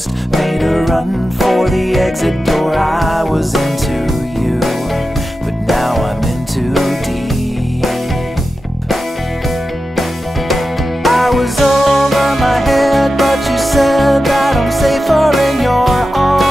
just made a run for the exit door. I was into you, but now I'm in too deep. I was over my head, but you said that I'm safer in your arms.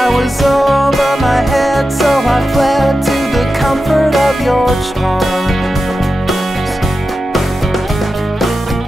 I was over my head, so I fled to the comfort of your charms.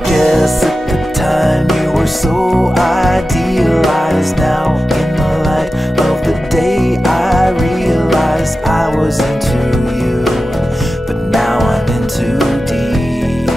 Guess Now, in the light of the day, I realized I was into you, but now I'm in too deep.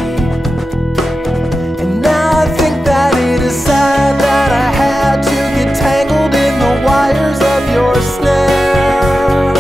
And now I think that it is sad that I had to get tangled in the wires of your snare.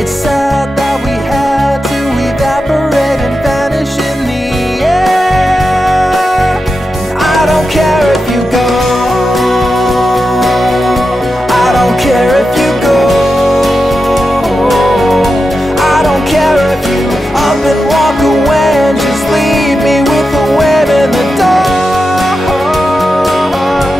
It's sad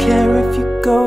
care if you go.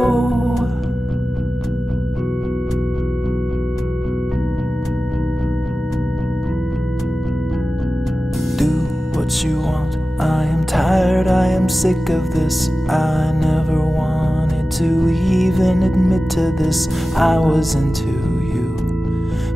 do what you want. I am tired, I am sick of this. I never wanted to even admit to this. I was into you,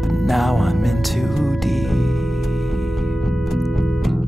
but now I'm in too deep.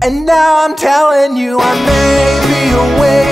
And now I'm telling you, I may be awake,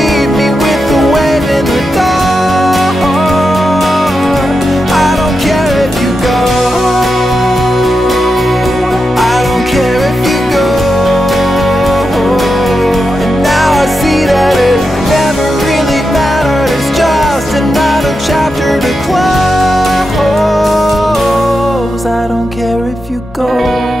to